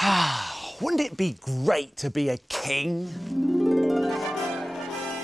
be great to be a king?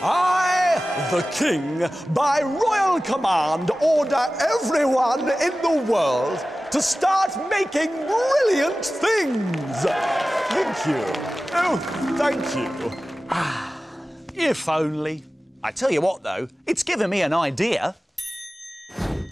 I, the king, by royal command, order everyone in the world to start making brilliant things. Thank you. Oh, thank you. Ah, if only. I tell you what, though, it's given me an idea.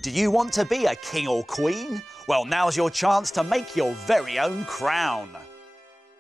Do you want to be a king or queen? Well, now's your chance to make your very own crown.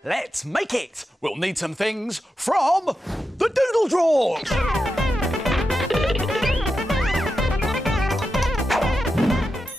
Let's make it! We'll need some things from the doodle drawer.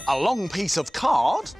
A long piece of card.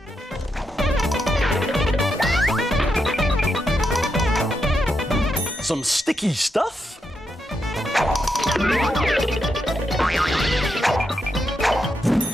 Some sticky stuff.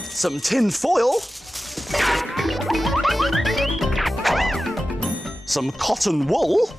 Some tin foil. Some cotton wool.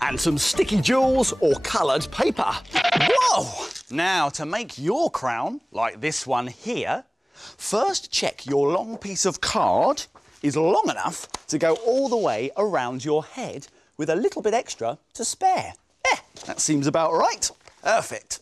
And some sticky jewels or coloured paper. Whoa! Now, to make your crown, like this one here, first check your long piece of card is long enough to go all the way around your head with a little bit extra to spare. Eh, that seems about right. Perfect.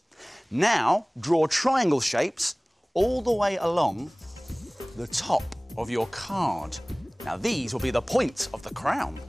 Now, draw triangle shapes all the way along the top of your card. Now, these will be the points of the crown.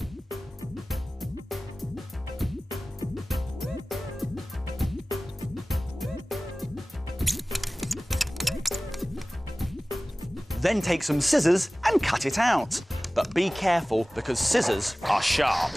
Then take some scissors and cut it out. But be careful because scissors are sharp.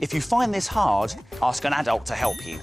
If you find this hard, ask an adult to help you.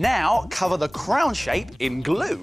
Now cover the crown shape in glue.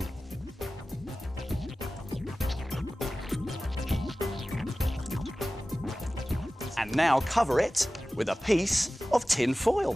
And now cover it with a piece of tin foil.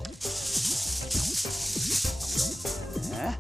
There.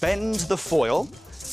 Bend the foil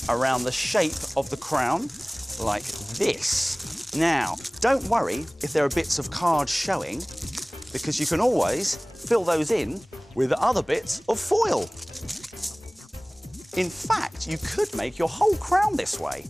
around the shape of the crown like this. Now, don't worry if there are bits of card showing because you can always fill those in with other bits of foil. In fact, you could make your whole crown this way.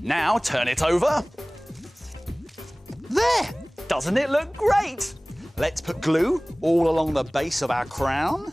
Now turn it over. There! Doesn't it look great? Let's put glue all along the base of our crown.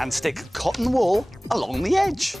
And stick cotton wool along the edge.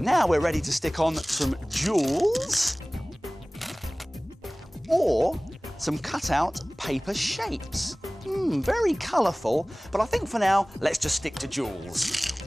Now we're ready to stick on some jewels or some cut-out paper shapes. Hmm, very colourful, but I think for now, let's just stick to jewels.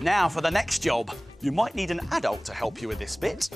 Now for the next job. You might need an adult to help you with this bit.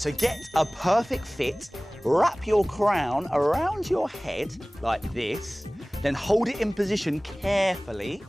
To get a perfect fit, wrap your crown around your head like this, then hold it in position carefully.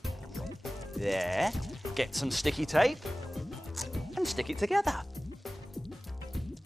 There. Get some sticky tape and stick it together.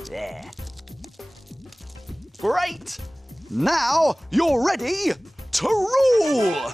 There. Great! Now you're ready to rule!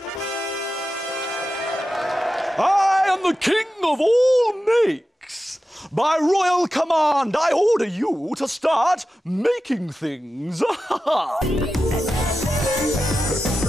The king of all makes. By royal command, I order you to start making things.